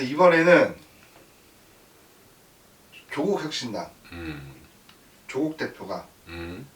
근데 이번에는 조국 혁신당 음, 조국 대표가 음,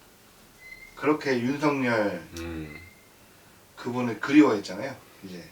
그렇게 윤석열 음. 그분을 그리워했잖아요. 이제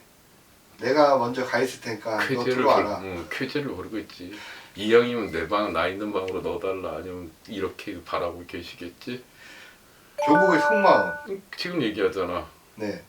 내가 먼저 가 있을 테니까 너 들어와라. 모르, 응, 쾌재를 모르고 있지. 이왕이면 내 방 나 있는 방으로 넣어달라 아니면 이렇게 바라고 계시겠지. 조국의 속마음. 지금 얘기하잖아. 네.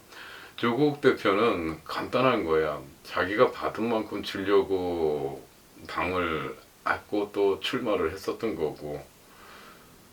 조국 대표는 간단한 거야. 자기가 받은 만큼 주려고 당을 안고 또 출마를 했었던 거고.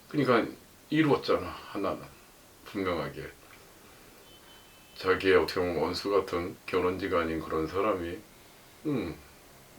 그러니까 이루었잖아 하나는 분명하게. 자기의 어떻게 보면 원수 같은 결혼지가 아닌 그런 사람이 음,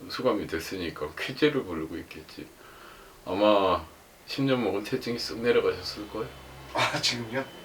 수감이 됐으니까 쾌재를 부르고 있겠지. 아마 10년 먹은 태증이 쓱 내려가셨을 거야. 아 지금요?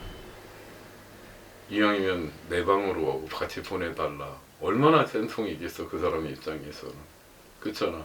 이왕이면 내 방으로 같이 보내달라. 얼마나 센통이겠어 그 사람 입장에서는. 그렇잖아.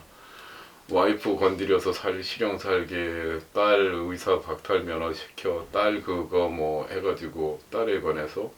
와이프 건드려서 살 실형 살게 딸 의사 박탈 면허 시켜 딸 그거 뭐 해가지고 딸에 관해서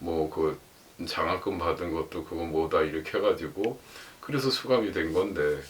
뭐 그 장학금 받은 것도 그거 뭐다 이렇게 해가지고 그래서 수감이 된 건데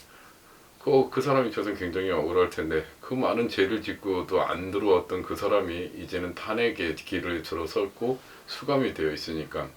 그, 그 사람이 저는 굉장히 억울할 텐데 그 많은 죄를 짓고도 안 들어왔던 그 사람이 이제는 탄핵의 길을 들어섰고 수감이 되어 있으니까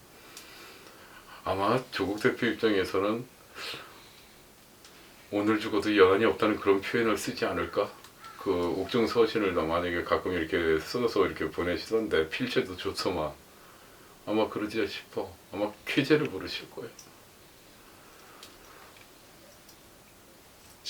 아마 조국 대표 입장에서는 오늘 죽어도 여한이 없다는 그런 표현을 쓰지 않을까? 그 옥중 서신을 나 만약에 가끔 이렇게 써서 이렇게 보내시던데 필체도 좋더만 아마 그러지 싶어 아마 쾌재를 부르실 거예요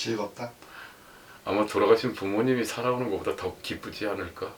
즐겁다. 아마 돌아가신 부모님이 살아오는 것보다 더 기쁘지 않을까?